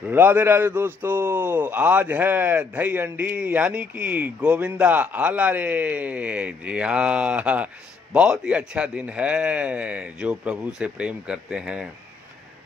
राधे राधे दोस्तों, आज है दही अंडी, यानी कि गोविंदा आला रे। जी हाँ बहुत ही अच्छा दिन है जो प्रभु से प्रेम करते हैं।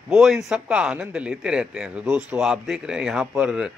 वो इन सब का आनंद लेते रहते हैं। तो दोस्तों, आप देख रहे हैं यहाँ पर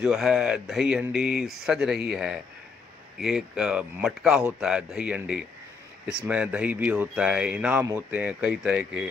जो है दही अंडी सज रही है। ये एक मटका होता है दही अंडी। इसमें दही भी होता है, इनाम होते हैं कई तरह के।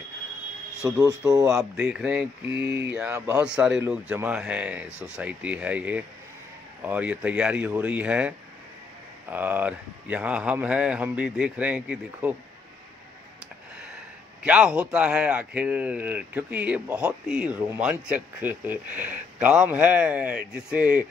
सो दोस्तों, आप देख रहे हैं कि बहुत सारे लोग जमा हैं, सोसाइटी है ये, और ये तैयारी हो रही है। और यहाँ हम हैं, हम भी देख रहे हैं कि देखो, क्या होता है आखिर, क्योंकि ये बहुत ही रोमांचक काम है, जिसे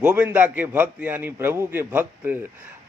गोविंदा के भक्त, यानी प्रभु के भक्त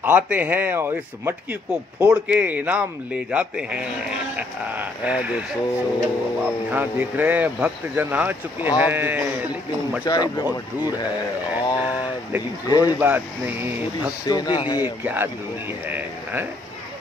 आते हैं और इस मटकी को फोड़ के इनाम ले जाते हैं। दोस्तों। आप यहाँ देख रहे हैं भक्त जन आ चुके हैं। लेकिन मटका बहुत दूर है और लेकिन कोई बात नहीं भक्तों के लिए क्या दूरी है, है?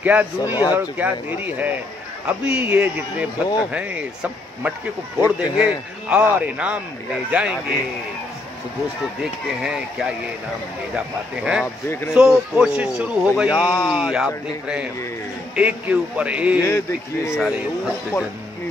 क्या दूरी है और क्या देरी है? अभी ये जितने भक्त हैं सब मटके को फोड़ देंगे और इनाम ले जाएँगे। तो दोस्तों देखते हैं क्या ये इनाम ले जा पाते हैं। तो आप देख रहे हैं तो कोशिश शुरू हो गई आप देख रहे हैं। एक के ऊपर एक देखिए सारे ऊपर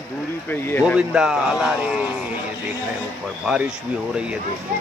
दूरी पे ये गोविंदा आला रे ये देख रहे हैं ऊपर बारिश भी हो रही है दोस्तों।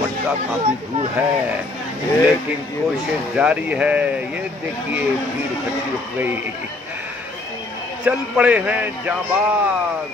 मटका काफ़ी दूर है लेकिन कोशिश जारी है। ये देखिए भीड़ इकट्ठी हो गई। चल पड़े हैं जाबाज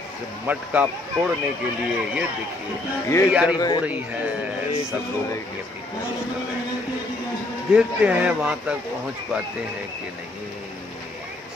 मटका फोड़ने के लिए। ये देखिए ये तैयारी हो रही है सब लोग की अपनी कोशिश कर रहे हैं। देखते हैं वहाँ तक पहुँच पाते हैं कि नहीं।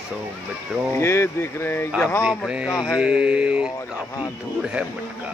सो मित्रों ये देख रहे हैं यहाँ देख रहे हैं ये काफ़ी दूर है मटका।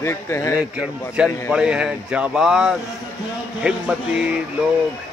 देखते हैं लेकिन चल पड़े हैं जाबाज हिम्मती लोग।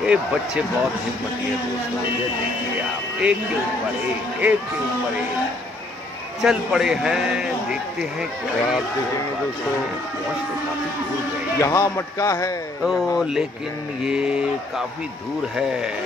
ये बच्चे बहुत हिम्मती है दोस्तों ये देखिए आप एक के ऊपर एक एक के ऊपर एक। चल पड़े हैं देखते हैं क्या आप देखेंगे दोस्तों? पहुँच तो काफ़ी दूर गए। यहाँ मटका है। तो लेकिन ये काफ़ी दूर है।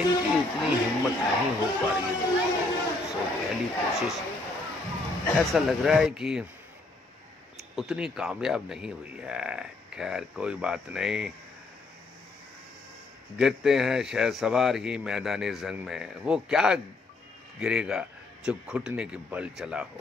इनकी इतनी हिम्मत नहीं हो पा रही है दोस्तों। सो पहली कोशिश। ऐसा लग रहा है कि उतनी कामयाब नहीं हुई है। खैर कोई बात नहीं। गिरते हैं शह सवार ही मैदान जंग में। वो क्या गिरेगा जो घुटने के बल चला हो?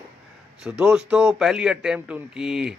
सो दोस्तों पहली अटेम्प्ट उनकी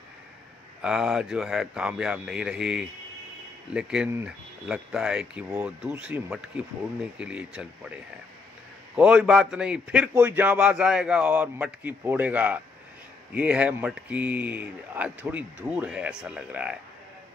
आ, जो है कामयाब नहीं रही। लेकिन लगता है कि वो दूसरी मटकी फोड़ने के लिए चल पड़े हैं। कोई बात नहीं फिर कोई जाबाज आएगा और मटकी फोड़ेगा। ये है मटकी आज थोड़ी दूर है ऐसा लग रहा है।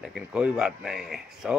लेकिन कोई बात नहीं। सो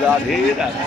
राधे राधे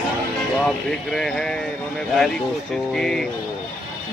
तो आप देख रहे हैं इन्होंने पहली कोशिश की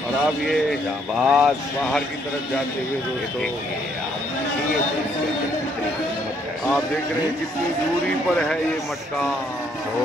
और अब ये बाहर की तरफ़ जाते हुए दोस्तों आप देख रहे हैं कितनी दूरी पर है ये मटका। तो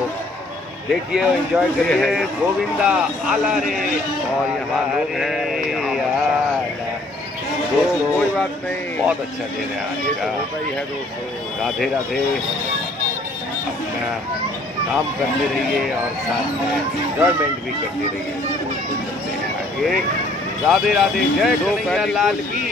देखिए एंजॉय करिए। गोविंदा आला रे और यहाँ लोग हैं दोस्तों कोई बात नहीं। बहुत अच्छा दिन है आज तो होता ही है दोस्तों। राधे राधे। अपना काम करते रहिए और साथ में एंजॉयमेंट भी करते रहिए। आगे। राधे राधे जय कन्हैया लाल की।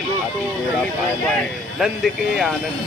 नंद के आनंद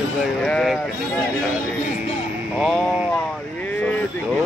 और ये तो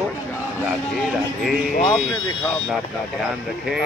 राधे राधे। तो आपने देखा अपना अपना ध्यान रखें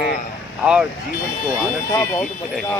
और जीवन को आनंद बहुत मज़ा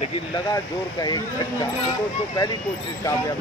लेकिन लगा ज़ोर का एक झटका तो दोस्तों पहली कोशिश कामयाब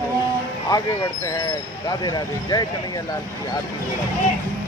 आगे बढ़ते हैं। राधे राधे। जय कन्हैया लाल की आरती